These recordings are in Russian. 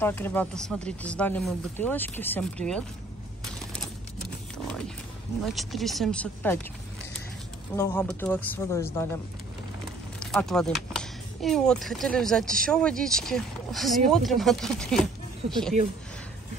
Так, ребята, смотрите, сдали мы бутылочки. Всем привет. Давай. На 4,75. Много бутылок с водой сдали. От воды. И вот, хотели взять еще водички. Смотрим, а тут и Кто-то пил.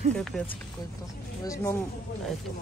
капец какой-то. Возьмем эту.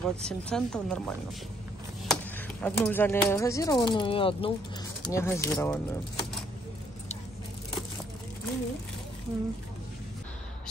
27 центов, нормально. Одну взяли газированную, и одну не газированную.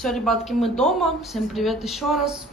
Все, ребятки, мы дома. Всем привет еще раз.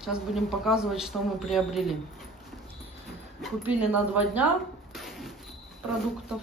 Сейчас будем показывать, что мы приобрели. Купили на два дня продуктов.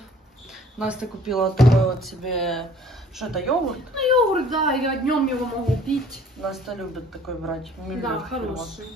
Настя купила такой вот себе, что это, йогурт? Ну, йогурт, да, я днем его могу пить. Настя любит такой брать. Милю Да, хороший.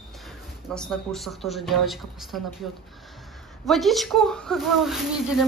У нас на курсах тоже девочка постоянно пьет. Водичку, как вы видели.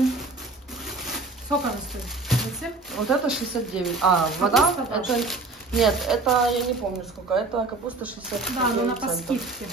Сколько она стоит? 27? Вот это 69. А, вода? Капуста Это... Нет, это я не помню сколько. Это капуста 69 Да, но на по скидке.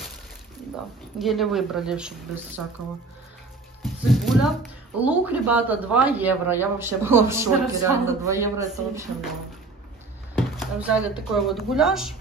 Да. Еле выбрали, чтобы без всякого. Цибуля. Лук, ребята, 2 евро. Я вообще была в шоке, Хорошо. реально. 2 евро это вообще много. Взяли такой вот гуляш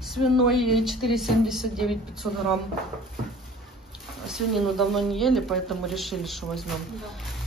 свиной 4,79 500 грамм. Свинину давно не ели, поэтому решили, что возьмем.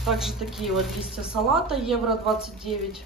Также такие вот листья салата, евро 29.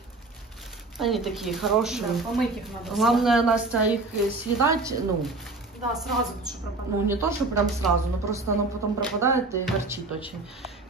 Они такие хорошие. Да, помыть их надо. Главное, Настя, их э, съедать, ну, Да, сразу, что ну, пропадает. не то, что прям сразу, но просто оно потом пропадает и горчит очень.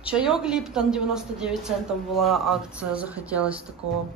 Чаек Липтон 99 центов была акция, захотелось такого.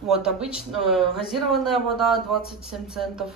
Вот, обычно э, газированная вода 27 центов.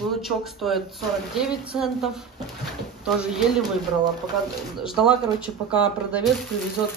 Лучок стоит 49 центов. Тоже еле выбрала. Пока, ждала, короче, пока продавец привезет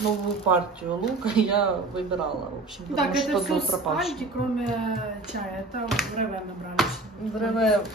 новую партию лука. Я выбирала, в общем, потому Так, что это все был пропавший. Альди, кроме чая. Это в РВ набрали. В РВ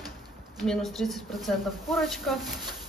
минус 30% курочка,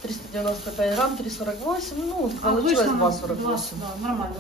395 грамм, 348, ну, А, получилось вышло на 2,48. два, Да, нормально.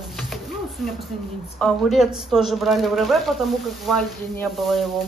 Ну, сегодня последний день. Огурец тоже брали в РВ, потому как в Альде не было его.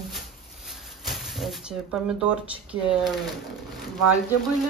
Эти помидорчики в Альде были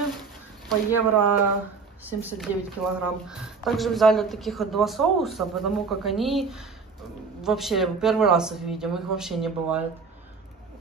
по евро 79 килограмм. Также взяли таких вот два соуса, потому как они вообще первый раз их видим, их вообще не бывает.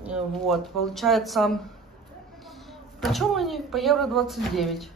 Э, Вот, получается, почем они? По евро 29.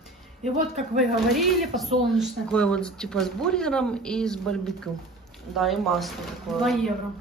И вот, как вы говорили, подсолнечное. Такой вот типа с бургером и с барбекю. Да, и масло такое. 2 евро.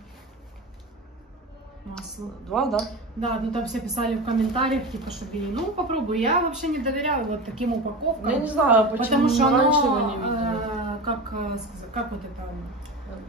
Масло. Два, да? Да, ну там все писали в комментариях, типа, что бери. Ну, попробуй. Я вообще не доверяю вот таким упаковкам. Я не знаю, почему Потому что оно, раньше его не э, как, э, сказать, как вот это,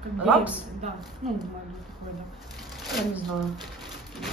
как Рапс? Да, ну, буквально такое, да. Я не знаю.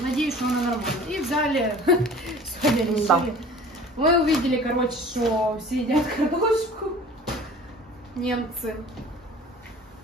Надеюсь, что оно нормально. И взяли, сегодня решили. Мы увидели, короче, что все едят картошку. Немцы.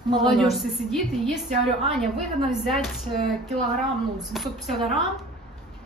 Молодежь Ну да. все сидит и есть. Я говорю, Аня, выгодно взять э, килограмм, ну, 750 грамм.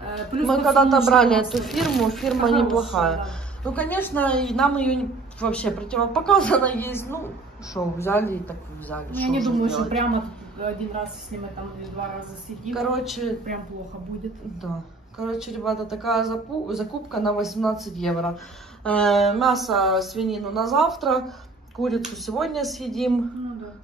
э, Плюс Мы когда-то брали эту фирму, фирма Хорошая, неплохая. да. Ну, конечно, и нам ее вообще противопоказано есть. Ну, что, взяли и так взяли. Ну, я Что не думаю, что сделать? прям один раз, если мы там два раза сидим, Короче, прям плохо будет. да. Короче, ребята, такая закупка на 18 евро. Э, мясо, свинину на завтра, курицу сегодня съедим, Ну да.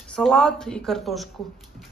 салат и картошку.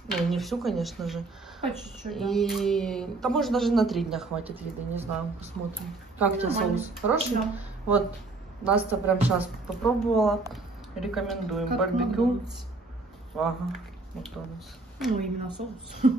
Ну, не всю, конечно же. По чуть-чуть, да. И там может даже на три дня хватит еды, не знаю, посмотрим. Как тебе Нормально. соус? Хороший? Да. Вот, Настя прям сейчас попробовала. Рекомендуем. Как Барбекю. Ага, Макдональдс. Ну, именно соус.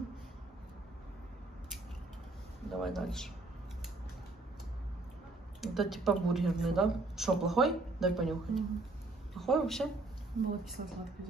Давай дальше. Это типа бургерный, да? Что, плохой? Дай понюхать. Плохой вообще? Было кисло-сладкое.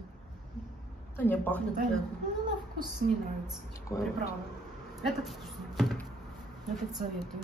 Да не, пахнет Да, приятно. ну, на вкус не нравится. Такое вот. Приправы. Это вкусно. Этот советую.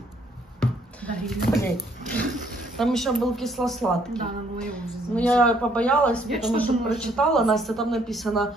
Да. Блин. Там еще был кисло-сладкий. Да, надо было его уже Ну, занести. я побоялась, Я потому что что- прочитала, Настя, там написано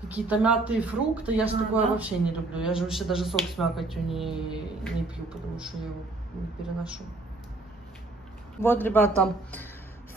какие-то мятые фрукты. Я же А, такое да? вообще не люблю. Я же вообще даже сок с мякотью не, не пью, потому что я его не переношу. Вот, ребята,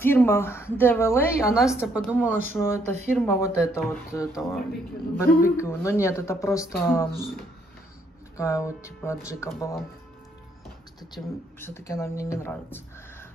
фирма DVLA, а Настя подумала, что это фирма вот эта вот этого Барбекю. Но нет, это просто такая вот типа аджика была. Кстати, все-таки она мне не нравится.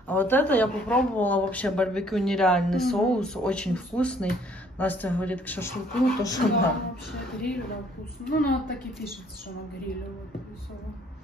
А вот это я попробовала вообще барбекю нереальный соус, очень вкусный. Настя говорит к шашлыку, то что Да, да. вообще гриль, да, вкусно. Ну, она так и пишется, что на гриле вот.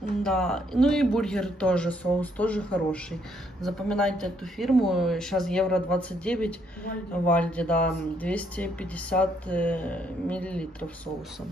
Да, ну и бургер тоже, соус тоже хороший. Запоминайте эту фирму, сейчас евро 29 Вальди. в Альде, да, 250 э, миллилитров соуса.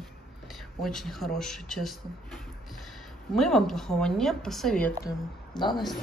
Очень хороший, честно. Мы вам плохого не посоветуем, да, Настя?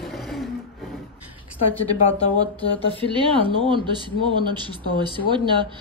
Кстати, ребята, вот это филе, оно до 7.06. Сегодня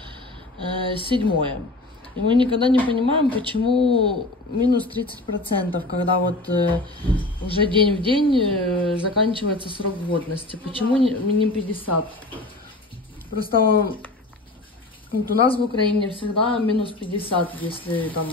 э, 7. И мы никогда не понимаем, почему минус 30%, когда вот э, уже день в день э, заканчивается срок годности. Почему не, не 50? Просто вот у нас в Украине всегда минус 50, если там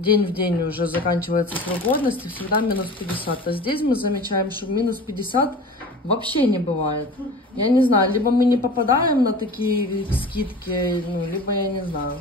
день в день уже заканчивается срок годности, всегда минус 50. А здесь мы замечаем, что минус 50 вообще не бывает. Я не знаю, либо мы не попадаем на такие скидки, ну, либо я не знаю.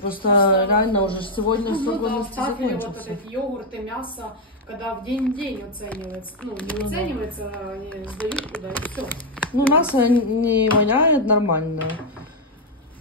Просто реально уже сегодня срок Ну да, годности вот закончился. этот йогурт и мясо, когда в день в день оценивается. Ну, не Ну да. оценивается, а они сдают туда и все. Ну, мясо не воняет нормально.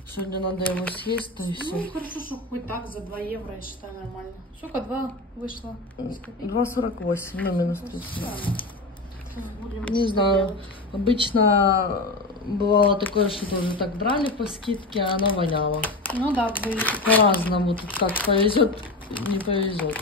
Сегодня надо его съесть, то и все. Ну, хорошо, что хоть так, за 2 евро, я считаю, нормально. Сколько? 2 вышло? с копейками? 2,48, ну, минус 30. Да. Будем Не знаю. делать. Обычно бывало такое, что тоже так брали по скидке, а она воняла. Ну да, были. По-разному. Тут как повезет, не повезет.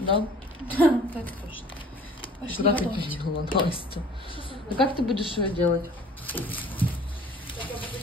Да? Так точно. Пошли Куда ты переела, Настя? Ну как ты будешь ее делать?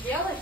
Делать?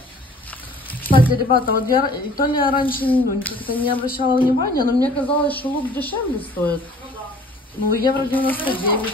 Кстати, ребята, вот я и то ли я раньше ну, как-то не обращала внимания, но мне казалось, что лук дешевле стоит. Ну да. Ну, евро 99.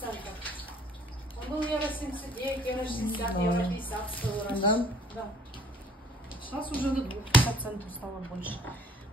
Центр. Он был евро 79, евро 60, Да. евро 50 стоил раньше. Да? Да. Сейчас уже до 2% стало больше.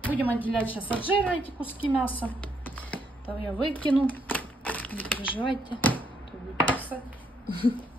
Будем отделять сейчас от жира эти куски мяса. Там я выкину. Не переживайте. Тут будете писать.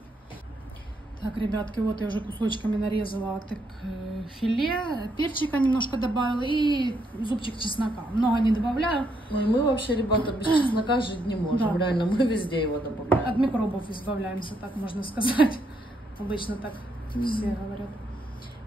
Так, ребятки, вот я уже кусочками нарезала так э, филе, перчика немножко добавила и зубчик чеснока. Много не добавляю. Ну и мы вообще, ребята, без чеснока жить не можем. Да. Реально, мы везде его добавляем. От микробов избавляемся, так можно сказать. Обычно так все говорят.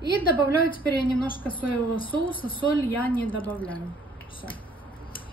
И добавляю теперь я немножко соевого соуса. Соль я не добавляю. Все.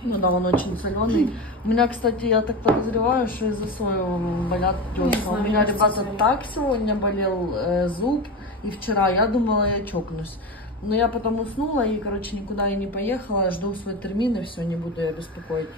Ну да, он очень соленый. У меня, кстати, я так подозреваю, что из-за соевого болят Не десна. У меня, ребята, так сегодня болел э, зуб. И вчера я думала, я чокнусь. Но я потом уснула и, короче, никуда я не поехала. Жду свой термин и все, не буду я беспокоить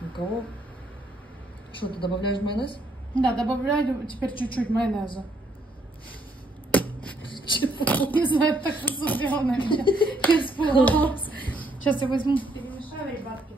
никого. Что, ты добавляешь майонез? Да, добавляю теперь чуть-чуть майонеза. Не знаю, так посмотрела на меня. Я испугалась. Сейчас я возьму. Перемешаю, ребятки.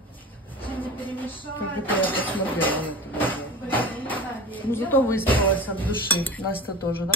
Чем Как перемешаю? это я посмотрела на это не Ну, зато выспалась от души. Настя тоже, да?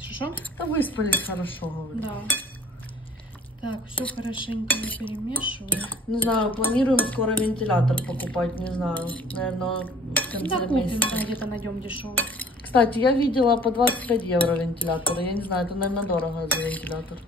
Что? Да выспались хорошо, говорю. Да. Так, все хорошенько я перемешиваю. Не знаю, планируем скоро вентилятор покупать, не знаю. Наверное, в конце Да, купим, месяца. где-то найдем дешевый. Кстати, я видела по 25 евро вентилятор. Я не знаю, это, наверное, дорого за вентилятор.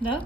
Да?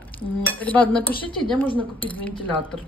Ребят, напишите, где можно купить вентилятор.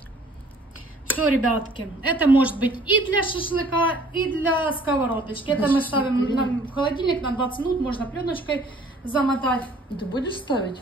Все, ребятки, это может быть и для шашлыка, и для сковородочки. Это мы ставим на- в холодильник на 20 минут, можно пленочкой замотать. Ты будешь ставить?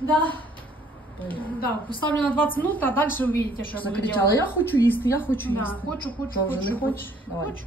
Да, Понятно. да, поставлю на 20 минут, а дальше увидите, что я буду Закричала, делать. я хочу есть, я хочу Да, есть. хочу, хочу, хочу, не хочешь? Давай. хочу.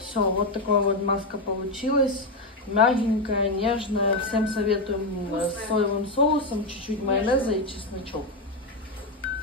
Все, вот такая вот маска получилась. Мягенькая, нежная. Всем советуем э, с соевым соусом, чуть-чуть майонеза и чесночок.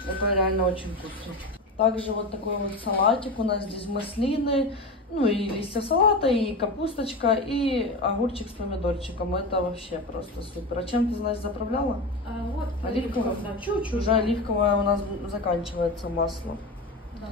Это реально очень вкусно. Также вот такой вот салатик. У нас здесь маслины, ну и листья салата, и капусточка, и огурчик с помидорчиком. Это вообще просто супер. А чем ты, Настя, заправляла? А, вот, Оливковое? да, чуть-чуть. Уже оливковое у нас заканчивается масло. Да.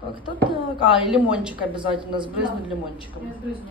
Как-то так. А, и лимончик обязательно, сбрызнуть Да. лимончиком. Я сбрызну.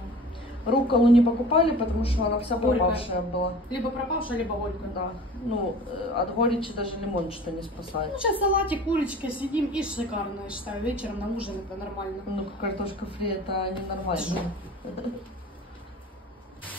Руколу не покупали, потому что она вся Горькая. пропавшая была. Либо пропавшая, либо горькая. Да. Ну, э, от горечи даже лимон что не спасает. Ну, сейчас салатик, курочка, сидим и шикарно, я считаю. Вечером на ужин это нормально. Ну, картошка фри это ненормально.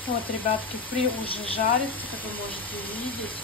Вот, ребятки, фри уже жарится, как вы можете видеть.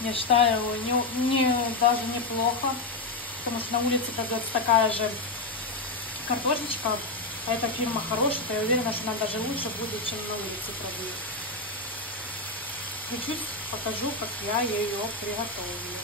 Я считаю, не, не, даже неплохо, потому что на улице продается такая же картошечка, А эта фирма хорошая, то я уверена, что она даже лучше будет, чем на улице продают. Чуть-чуть покажу, как я ее приготовлю.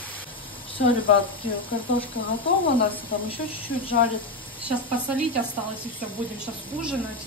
Все, ребятки, картошка готова, Настя там еще чуть-чуть жарит. Сейчас посолить осталось, и все, будем сейчас ужинать.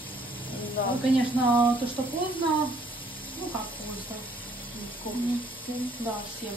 Да. Ну, конечно, то, что поздно, ну как поздно, да, 7.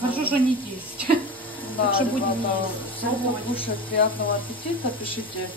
Хорошо, что не 10. Да, Так что будем ребята, есть. всем, кушает, приятного аппетита. Пишите,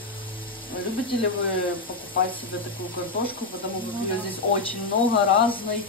любите ли вы покупать себе такую картошку, потому как Ну ее да. здесь очень много разной.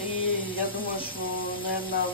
И я думаю, что, наверное,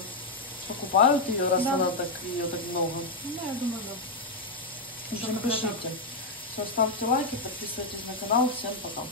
покупают ее, раз Да. она так, ее так много. Ну, я думаю, да. В общем, Что-то пишите. Все, ставьте лайки, подписывайтесь на канал. Всем пока.